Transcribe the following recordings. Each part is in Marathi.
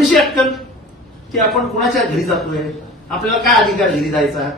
थोडीशी अक्कल की आपण कोणाच्या घरी जातोय? आपल्याला काय अधिकार घरी जायचा?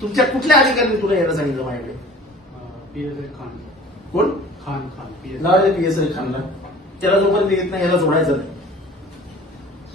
तुमच्या कुठल्या अधिकाऱ्यांनी तुला यायला सांगितलं माझ्याकडे? आय खान कोण? खान खान पी एस लावले पी एस आय खानला. त्याला जोपर्यंत येत नाही याला सोडायचं नाही.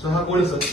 सहा कोणी सर?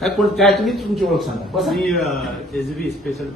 काय कोण? काय तुम्ही? तुमची ओळख सांगा. बसा. मी एस बी स्पेशल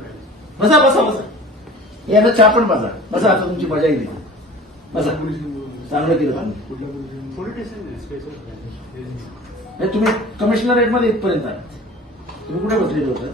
बसा बसा बसा. याला चहा पण बसा बसा आता तुमची मजा येईल. बसा. चांगलं केलं नाही, तुम्ही कमिशनरेटमध्ये इथपर्यंत आहात तुम्ही कुठे बसलेले होता?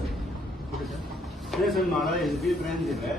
नाही सर मला एस बी ब्रँच दिलाय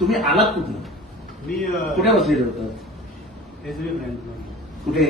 तुम्ही आलात कुठून? मी कुठे बसलेले होतात एस बी ब्रँच कुठे?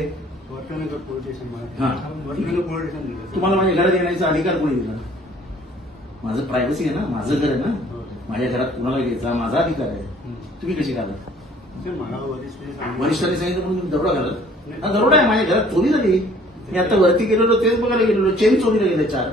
वर्तनगर पोलीस स्टेशन हा. मला वर्तनगर पोलीस स्टेशन तुम्हाला माझ्या घरात येण्याचा अधिकार कोणी दिला? माझं प्रायव्हसी आहे ना माझं घर आहे ना. हो. माझ्या घरात कुणाला घ्यायचा? माझा अधिकार आहे. तुम्ही कशी घालत वरिष्ठांनी सांगितलं म्हणून तुम्ही दरोडा घालत? हा दरोडा आहे माझ्या घरात चोरी झाली. मी आता वरती गेलेलो तेच बघायला गेलेलो चेन चोरीला गेले चार.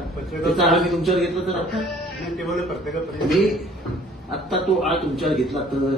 आळ मी तुमच्यावर घेतला तर? आता मी आत्ता तो आळ तुमच्यावर घेतला तर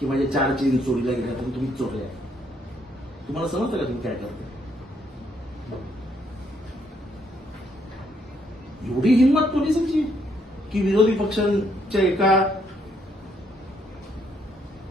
की माझे चार चेन चोरीला गेल्या तर तुम्ही चोरल्या तुम्हाला समजतं का तुम्ही काय करता एवढी हिंमत पोलिसांची की विरोधी पक्षांच्या एका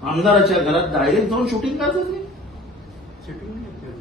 आमदाराच्या घरात डायरेक्ट जाऊन शूटिंग करतात ते?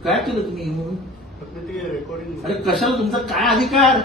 काय केलं तुम्ही येऊन? फक्त ते रेकॉर्डिंग अरे कशाला तुमचा काय अधिकार?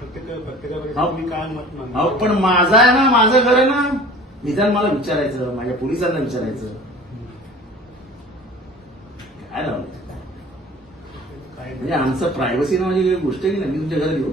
अहो, मागतो अहो पण माझा आहे ना माझं घर आहे ना. निदान मला विचारायचं माझ्या पोलिसांना विचारायचं. काय लावलं काय म्हणजे आमचं प्रायव्हसी नावाची काही गोष्ट आहे की नाही? मी तुमच्या घरात येऊ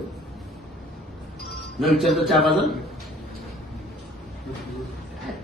न विचारता चहा बाजार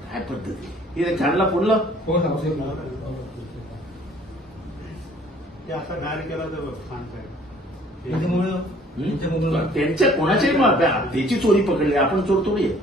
काय पद्धती? हे खायला फोडलं? कोण साहेब ते असा डायरेक्ट केला तर खान साहेब त्याच्यामुळे हं? त्यांच्या कोणाच्याही मग त्याची चोरी पकडली आपण चोर थोडी आहे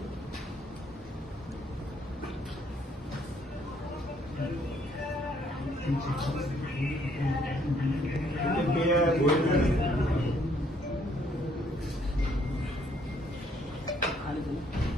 ते पे आहे, गोळी नाही.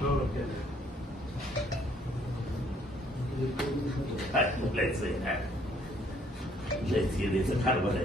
हो, ते. काय काय आहे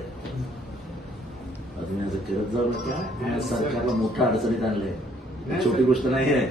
अजून करत जाऊ नका. सरकारला मोठ्या अडचणीत आणलंय. छोटी गोष्ट नाही आहे.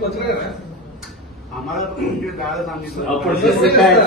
पत्रकार आहे? आम्हाला?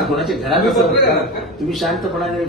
कोणाच्या घरात तुम्ही शांतपणाने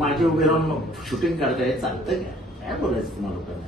मागे उभे राहून शूटिंग काढताय चालतंय काय? काय बोलायचं तुम्हाला लोकांना?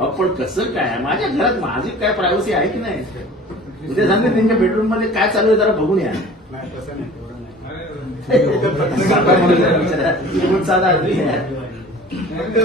आपण कसं काय? माझ्या घरात माझी काय प्रायव्हसी आहे की नाही? उद्या सांगते त्यांच्या बेडरूममध्ये काय चालू आहे जरा बघून या. साधा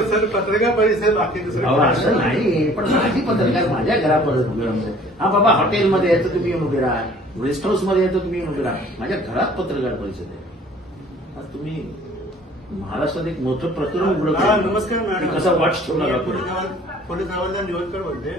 सर पत्रकार परिषद बाकी असं नाही पण माझी पत्रकार माझ्या घरापर्यंत उभे राहून हा बाबा हॉटेलमध्ये यायचं तुम्ही येऊन उभे राहा. रेस्ट हाऊसमध्ये यायचं तुम्ही येऊन उभे राहा. माझ्या घरात पत्रकार परिषद आहे. आज तुम्ही महाराष्ट्रात एक मोठं प्रकरण उघडं हा. नमस्कार मॅडम. कसा वॉच जातो पोलीस हवाल- पोलीस हवालदार निवडकर बोलते.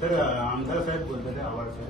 सर आमदार साहेब बोलतात ते आवाड साहेब.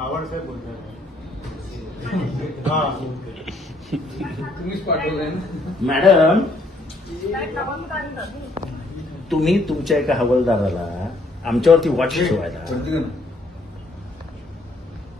आवाड साहेब बोलतात. हा तुम्हीच पाठवलंय ना? मॅडम तुम्ही तुमच्या एका हवालदाराला आमच्यावरती वॉच ठेवायला.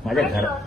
माझ्या घरात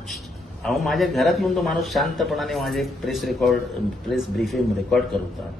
अहो माझ्या घरात येऊन तो माणूस शांतपणाने माझे press record press briefing record करत होता.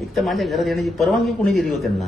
एक तर माझ्या घरात येण्याची परवानगी कोणी दिली हो त्यांना?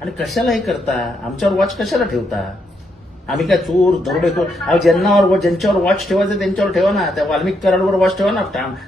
आणि कशाला हे करता? आमच्यावर वॉच कशाला ठेवता? आम्ही काय चोर दरोडेखोर? अहो ज्यांना ज्यांच्यावर वॉच ठेवायचं त्यांच्यावर ठेवा ना. त्या वाल्मिक कराडवर वॉच ठेवा ना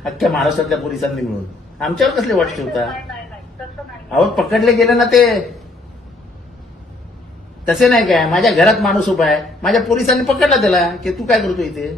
अख्ख्या महाराष्ट्रातल्या पोलिसांनी मिळून. आमच्यावर कसले वॉच ठेवता? अहो पकडले गेले ना ते. तसे नाही काय? माझ्या घरात माणूस उभा आहे. माझ्या पोलिसांनी पकडला त्याला. की तू काय करतो इथे?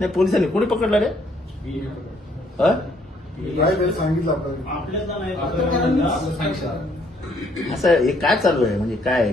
नाही पोलिसांनी कोणी पकडला रे? असं हे काय चालू आहे? म्हणजे काय?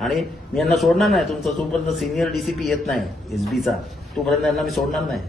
आणि मी यांना सोडणार नाही. तुमचा जोपर्यंत सिनियर डीसीपी येत नाही एसबीचा तोपर्यंत यांना मी सोडणार नाही.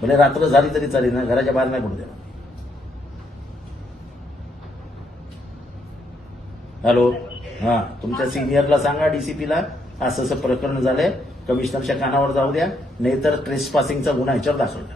म्हणजे रात्र झाली तरी चालेल ना? घराच्या बाहेर नाही पडू देणार. हॅलो? हा तुमच्या सिनियरला सांगा डीसीपीला असं असं प्रकरण झालंय. कमिशनरच्या कानावर जाऊ द्या. नाहीतर ट्रेस पासिंगचा गुन्हा याच्यावर दाखल करा.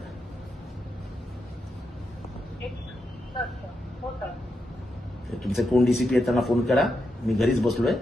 तुमचे कोण डीसीपी त्यांना फोन करा. मी घरीच बसलोय.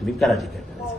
तुम्ही करा जे काय करायचं.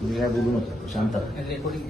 तुम्ही काय बोलू नका. शांत. रेकॉर्डिंग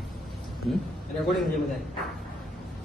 हं? रेकॉर्डिंगमध्ये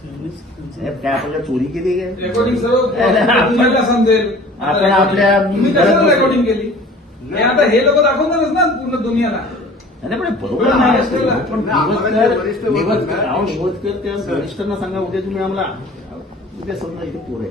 साहेब, काय आपल्याला चोरी केली काय? रेकॉर्डिंग सर्व समजेल. आपण आपल्या- तुम्ही कशाला रेकॉर्डिंग केली? हे आता हे लोक दाखवणारच ना पूर्ण दुनियाला. नाही पण बरोबर नाही असं. नाही, पण आम्हाला निवडकर वरिष्ठ निवडकर बोलतात. अहो, निवडकर त्या सर. वरिष्ठांना सांगा उद्या तुम्ही आम्हाला उद्या समजा इथे पोर आहे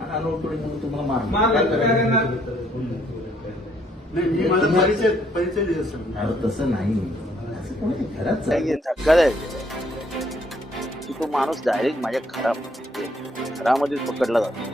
आणि अनोळखी म्हणून तुम्हाला मार मार घालतो काय करणार? नाही मी माझा परिचय परिचय दिला सर. अरे तसं नाही. असं कोणी घरात आहे की तो माणूस डायरेक्ट माझ्या घरा म्हणजे घरामध्ये पकडला जातो.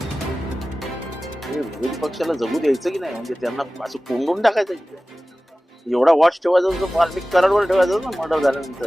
म्हणजे विरोधी पक्षाला जगू द्यायचं की नाही? म्हणजे त्यांना असं कोंडून टाकायचं की एवढा वॉच ठेवायचा होता कराडवर ठेवायचा ना मर्डर झाल्यानंतर.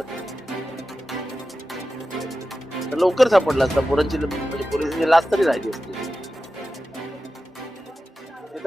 तर लवकर सापडला असता. पोरांची म्हणजे पोलिसांची लाच तरी राहिली असते.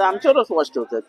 आमच्यावरच वॉच ठेवतात.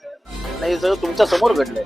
नाही हे सगळं तुमच्यासमोर घडलंय.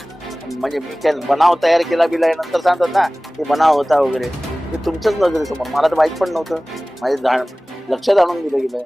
म्हणजे मी काय बनाव तयार केला बिलाय नंतर सांगतात ना हे बनाव होता वगैरे. हे तुमच्याच नजरेसमोर. मला तर माहीत पण नव्हतं. माझे जाण लक्षात आणून दिलं गेलंय.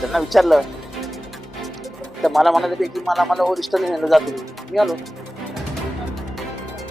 त्यांना विचारलं तर मला म्हणाले की मला मला वरिष्ठांनी नेलं जातो मी आलो.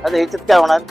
आता ह्याच्यात काय होणार?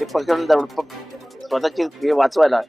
ते पकडून जाऊन स्वतःची हे वाचवायला.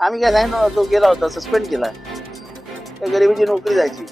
आम्ही काय ना तो गेला होता सस्पेंड केला त्या गरिबीची नोकरी जायची.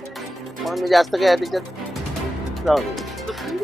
म्हणून मी जास्त काय त्याच्यात जाऊ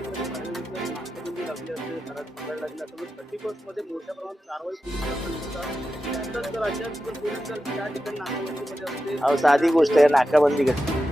अहो साधी गोष्ट आहे नाकाबंदी घेतली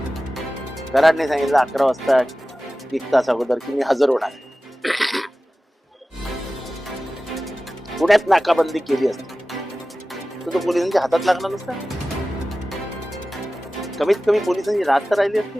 कराडने सांगितलं अकरा वाजता एक तास अगोदर की मी हजर होणार. पुण्यात नाकाबंदी केली असते. तर तो पोलिसांच्या हातात लागला नसता. कमीत कमी पोलिसांची रात तर राहिली असते.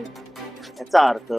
याचा अर्थ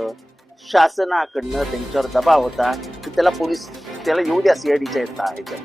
शासनाकडनं त्यांच्यावर दबाव होता की त्याला पोलीस त्याला येऊ द्या सीआयडीच्या ह्याच्यात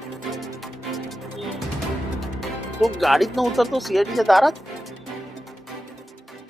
तो गाडीत उतरतो सीआयडीच्या दारात?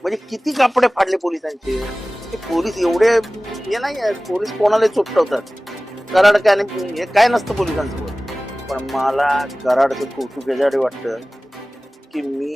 म्हणजे किती कापडे फाडले पोलिसांचे? ते पोलीस एवढे हे नाही पोलीस कोणाला चुपटवतात कराड काय नाही हे काय नसतं पोलिसांसोबत पण मला कराडचं कौतुक याच्याकडे वाटतं की मी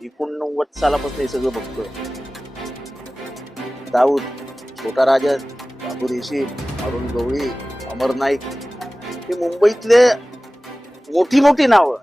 एकोणनव्वद सालापासून हे सगळं बघतोय. दाऊद छोटा राजा बाबू देशी अरुण गवळी अमर नाईक. हे मुंबईतले मोठी मोठी नावं.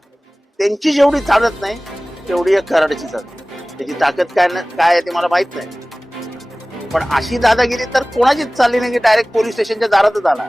त्यांची जेवढी चालत नाही तेवढी एक कराडची चालते त्याची ताकद काय काय आहे ते मला माहीत नाही. पण अशी दादागिरी तर कोणाचीच चालली नाही की डायरेक्ट पोलीस स्टेशनच्या दारातच आला.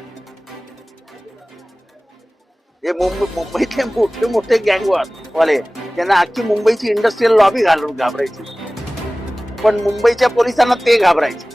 हे मुंबई मुंबईतले मोठे मोठे गँगवार वाले त्यांना अख्खी मुंबईची इंडस्ट्रीयल लॉबी घालून घाबरायची. पण मुंबईच्या पोलिसांना ते घाबरायचे.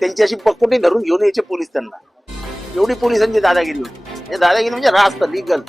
त्यांची अशी पकोटी धरून घेऊन यायचे पोलीस त्यांना. एवढी पोलिसांची दादागिरी होती. हे दादागिरी म्हणजे रास्त लिगल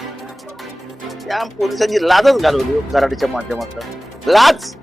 त्या पोलिसांची लाजच घालवली हो कराडीच्या माध्यमातून. लाज.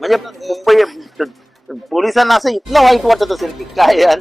म्हणजे मुंबई पोलिसांना असं इतकं वाईट वाटत असेल की काय यार?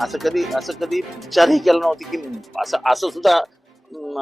असं कधी असं कधी विचारही केला नव्हती की असं असं सुद्धा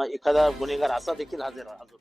एखादा गुन्हेगार असा देखील हजर हजर